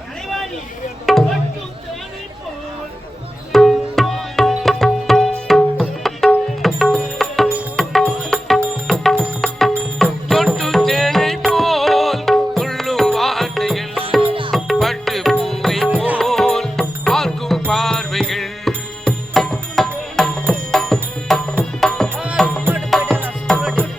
கலைவாணி மட்டும்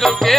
ঢোকে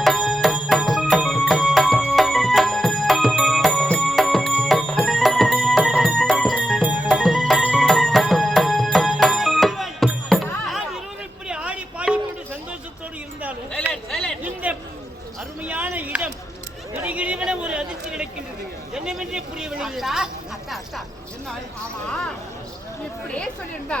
இப்படியே சொல்லியிருந்தா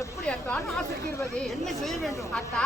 எப்படி அத்தா நான் செஞ்சிருவது என்ன செய்ய வேண்டும்? அத்தா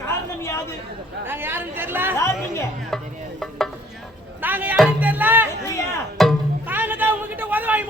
காரணம் யாது? நாங்க யாருன்னு தெரியல. நீங்க? நாங்க யாருன்னு தெரியல. நாங்க தான் உங்ககிட்ட உதவாய்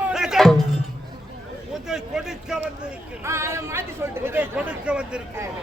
உதை கொடுக்க வந்திருக்கிறேன் மாத்தி சொல்லிட்டு உதை கொடுக்க வந்திருக்கிறேன்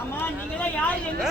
ஆமா நீங்க யார் எங்க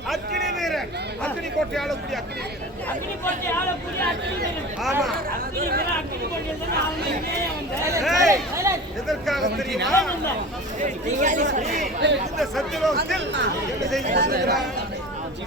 ஏய், அக்கினி வீரன். அக்கினி கோட்டை ஆளக்கூடிய வீரன். அக்னி கோட்டை ஆளக்கூடிய அக்னி வீரன். ஆமா. அக்னி வீரன் அக்னி கோட்டை தான் இங்கே வந்தாரு எதற்காக தெரியுமா? இந்த சத்தியலோகத்தில் என்ன செய்து?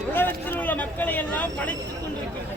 உலகத்தில் உள்ள மக்களை எல்லாம் படைத்துக் கொண்டிருக்கிறது.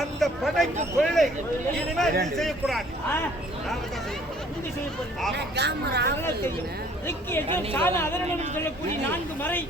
அந்த படைக்கு கொள்ளை. இனிமேல் நீ செய்யக்கூடாது. நாம தான் செய்யணும். நீங்க செய்ய போறீங்க ஆமா. என்று சொல்லக்கூடிய நான்கு மறை.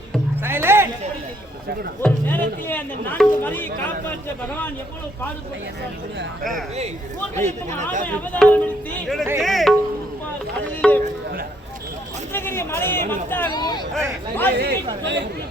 ஒரு நேரத்திலே அந்த நான்கு காப்பாற்ற பகவான் எவ்வளவு பாடுபட்டார் மலையை மத்தாகவும் சொல்லக்கூடிய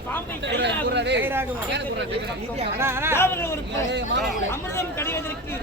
ஒரு அமிர்தம் கிடைவதற்கு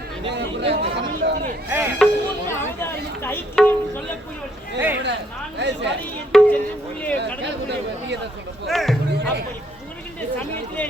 ஐக்கியம் நான்கு சென்று உள்ளே சமயத்திலே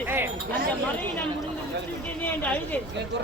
அந்த மலையை நான் முடிந்து விட்டுவிட்டேனே என்று அழுது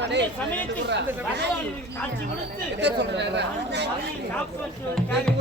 அந்த சமயத்தில் பகவான் காட்சி கொடுத்து அந்த மலையை காப்பாற்றுவதற்காக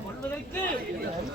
கொள்வதற்கு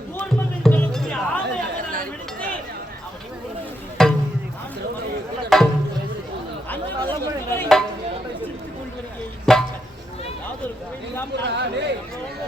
கூர்மம் சொல்லக்கூடிய ஆமை அவதாரம் எடுத்து அந்த மலை உனக்கு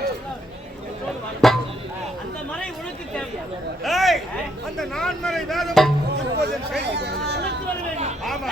தேவையா அந்த நான்மறை வேதம் இப்போது ஆமா.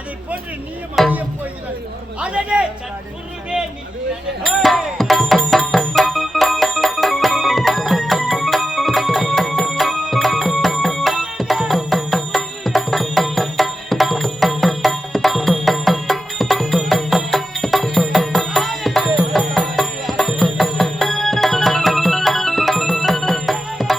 அதை போன்று நீயும் அழியப் போகிறாய். அதனே சத்குருவே நீ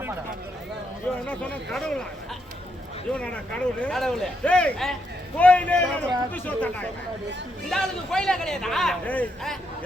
இவன் என்ன சொன்ன? கடவுளா? இவனா கடவுள்? கடவுளே. டேய் கோயிலே ஆளுக்கு கோயிலே கிடையாதா? டேய்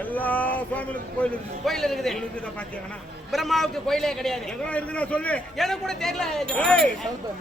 எல்லா சுவாமிகளுக்கும் கோயில் இருக்குது. கோயில் இருக்குது. பாத்தீங்கன்னா பிரம்மாவுக்கு கோயிலே கிடையாது. எங்க இருக்குதா சொல்லு. எனக்கு கூட தெரியல.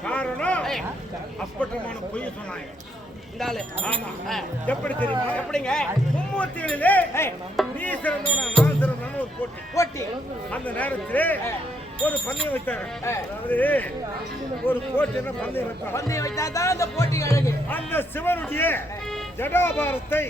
காரணம் அப்பட்டமான பொய் சொன்னாங்க. எப்படி தெரியுமா? எப்படிங்க? மும்மூர்த்திகளிலே நீ சிறந்தவனா நான் சிறந்தவன ஒரு போட்டி. போட்டி. அந்த நேரத்திலே ஒரு பந்தயம் வைத்தாங்க. அதாவது ஒரு போட்டின்னா பந்தயம் வைப்பாங்க பந்தயம் வைத்தா தான் அந்த போட்டி அழகு. அந்த சிவனுடைய ஜடாபாரத்தை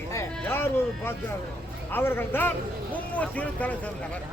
யார் ஒரு பார்க்கிறார்கள் அவர்கள் தான் மும்மூர்த்தியில் தலை சிறந்தவர்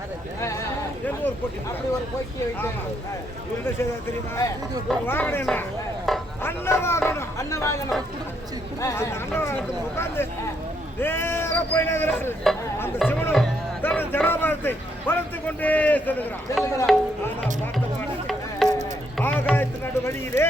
என்று ஒரு போட்டி? ஒரு போட்டி வைத்தாங்க என்ன செய்தார் தெரியுமா? வாகனம் என்ன? அன்ன வாகனம். அண்ணன் வாகனம். அந்த அன்னவாகனத்துக்கு உட்கார்ந்து நேரா போய் நிற்கிறாரு. அந்த சிவனும் தனது ஜடாபாரத்தை வளர்த்து கொண்டே பாடல் ஆகாயத்து நடு வழியிலே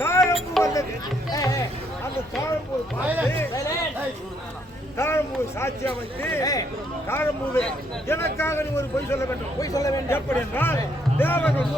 தாழம்பு வந்தது. அந்த தாழம்பு தாழம்பூவை சாட்சியா வைத்து தாழம்பூவை எனக்காக நீ ஒரு பொய் சொல்ல வேண்டும். பொய் சொல்ல வேண்டும். எப்படி என்றால் தேவர்கள்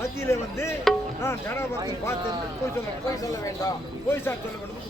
மத்தியிலே வந்து நான் ஜடாபாரத்தை பார்த்து பொய் சொல்ல போய் சொல்ல வேண்டும். பொய் சாட்சி சொல்ல வேண்டும்.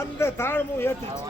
அந்த தாழமும் ஏத்துச்சு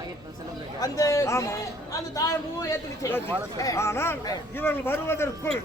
அந்த ஆமா. அந்த தாழமும் ஏத்துக்கிச்சு. ஆனால் இவர்கள் வருவதற்குள்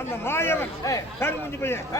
அந்த மாயவன் கருமுஞ்சி பையன்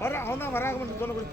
வர அவன் தான் வராகம் என்று சொல்லக்கூடிய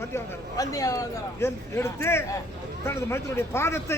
பந்தியம் எடுத்து தனது மைத்தனுடைய பாதத்தை.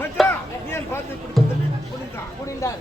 மச்சான், நீ என் பாதத்தை பிடித்தது குனிந்தான். குனிந்தார்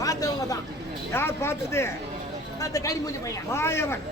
பார்த்தவங்க தான் யார் பார்த்தது? அந்த பையன். மாயவன்.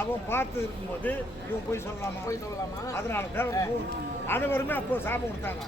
அவன் பார்த்து இருக்கும்போது இவன் போய் சொல்லலாமா? போய் சொல்லலாமா? அதனால தேவன் அனைவருமே அப்போ சாபம் கொடுத்தாங்க.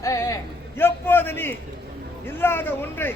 எப்போது நீ இல்லாத ஒன்றை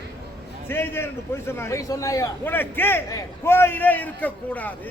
செய்தேன் என்று பொய் சொன்னாய்? உனக்கு கோயிலே இருக்கக்கூடாது.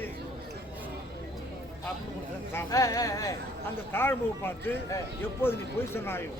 அப்படி அந்த தாழ்வு பார்த்து எப்போது நீ பொய் சொன்னாயோ.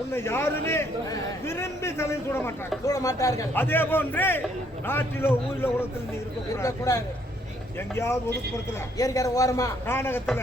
உன்னை யாருமே விரும்பி தலை கூட மாட்டாங்க சூட மாட்டார்கள் அதே போன்று நாட்டிலோ ஊரிலோ உலகத்தில் நீ இருக்கக்கூடாது. இருக்கக்கூடாது. எங்கேயாவது ஒதுக்குப்புறத்துல ஏரிக்கிற ஓரமா. நாடகத்துல.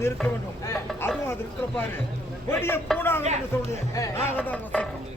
நாம் இருக்க வேண்டும். அதுவும் அது இருக்கிற பாரு. கொடிய பூடாங்க என்று சொல்லி. நாங்க தான் வசிப்போம்.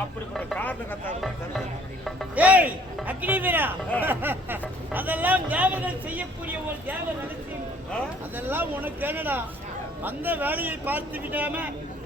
அப்படிப்பட்ட காரணகத்தாக ஏய் அக்னி வீரா. அதெல்லாம் தேவர்கள் செய்யக்கூடிய ஒரு தேவ ரகசியம். அதெல்லாம் உனக்கு என்னடா? வந்த வேலையை பார்த்து விடாம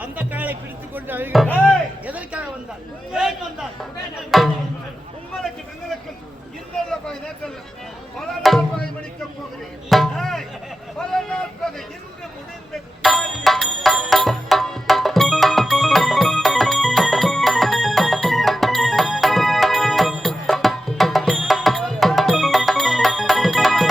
வந்த காலை பிடித்துக் கொண்டு அழுகிறாய். எதற்காக வந்தால் ஏன் வந்தால் உங்களுக்கு எங்களுக்கும் இன்னொரு பகை நேற்றல்ல. பல நாள் பகை முடிக்கப் போகிறேன். பல நாள் பகை இன்று முடிந்த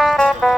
Música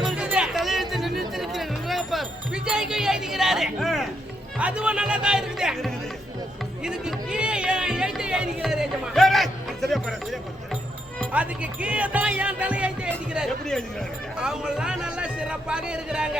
தலையெழுத்து நின்றுட்டு இருக்கிறேன் நல்லா பார் விஜய்க்கு எழுதிக்கிறாரு அதுவும் நல்லா தான் இருக்குது. இதுக்கு கீழே எழுத்து எழுதிக்கிறாரு ஏஜமா சரியா பாரு, சரியா பாரு, சரியா பாரு. அதுக்கு கீழே தான் என் தலை எழுத்து எழுதிக்கிறாரு எப்படி எழுதிக்கிறாங்க அவங்க எல்லாம் நல்லா சிறப்பாக இருக்கிறாங்க.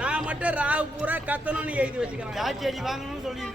நான் மட்டும் ராவு பூரா கத்தணும்னு எழுதி வச்சுக்கிறேன். ஜாட்சி அடி வாங்கணும்னு சொல்லி.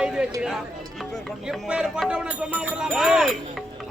எழுதி வச்சுக்கிறேன். இப்பேற்பட்ட இப்ப சும்மா ஏற்பட்டவன சொன்னா விடலாமா?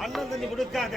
அண்ணன் தண்ணி கொடுக்காத?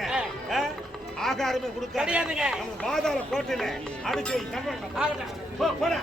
ஆகாரமே கொடுக்காத. பாதாள கோட்டையில அடிச்சு போடா.